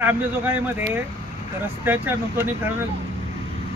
आंबेजोगाईमध्ये रस्त्याच्या नूतनीकरण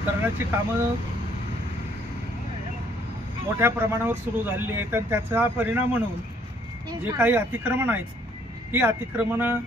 करण्याची कामं मोठ्या प्रमाणावर सुरू झालेली आहेत आणि त्याचा परिणाम म्हणून जे काही अतिक्रमण आहेत ती अतिक्रमणं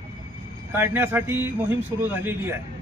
काढण्यासाठी मोहीम सुरू झालेली आहे.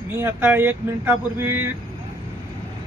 मी आता एक मिनिटापूर्वी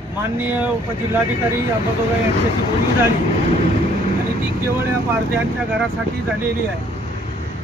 माननीय उपजिल्हाधिकारी अंबाजोगाई यांच्याशी बोलणी झाली आणि ती केवळ या पारध्यांच्या घरासाठी झालेली आहे.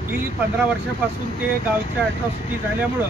की पंधरा वर्षापासून ते गावच्या अट्रॉसिटी झाल्यामुळं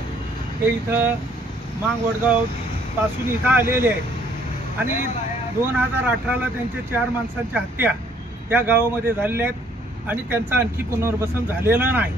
ते इथं मांग वडगावपासून इथं आलेले आहेत. आणि दोन हजार अठराला त्यांच्या चार माणसांच्या हत्या त्या गावामध्ये झालेल्या आहेत आणि त्यांचं आणखी पुनर्वसन झालेलं नाही.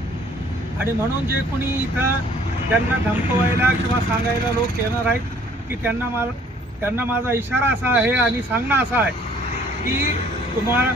आणि म्हणून जे कोणी इथं त्यांना धमकवायला किंवा सांगायला लोक येणार आहेत की त्यांना मा त्यांना माझा इशारा असा आहे आणि सांगणं असा आहे की तुम्हाला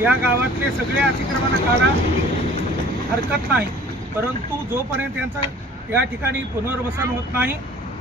या गावातले सगळे अतिक्रमणं काढा हरकत नाही. परंतु जोपर्यंत त्यांचं या ठिकाणी पुनर्वसन होत नाही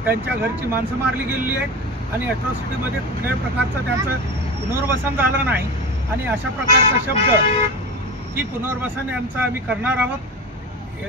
त्यांच्या घरची माणसं मारली गेलेली आहेत आणि अट्रॉसिटीमध्ये कुठल्याही प्रकारचं त्यांचं पुनर्वसन झालं नाही. आणि अशा प्रकारचा शब्द की पुनर्वसन यांचं आम्ही करणार आहोत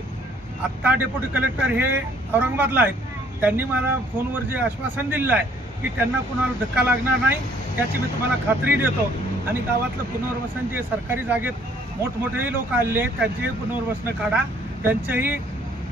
आत्ता डेप्युटी कलेक्टर हे औरंगाबादला आहेत. त्यांनी मला फोनवर जे आश्वासन दिलेलं आहे की त्यांना कुणाला धक्का लागणार नाही याची मी तुम्हाला खात्री देतो. आणि गावातलं पुनर्वसन जे सरकारी जागेत मोठमोठेही लोक आलेले आहेत त्यांचेही पुनर्वसन काढा. त्यांचंही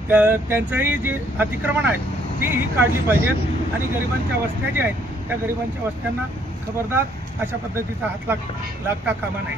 त्या- त्यांचंही जे अतिक्रमण आहेत तीही काढली पाहिजेत. आणि गरिबांच्या वस्त्या ज्या आहेत त्या गरिबांच्या वस्त्यांना खबरदार अशा पद्धतीचा हात लाग लागता कामा नाही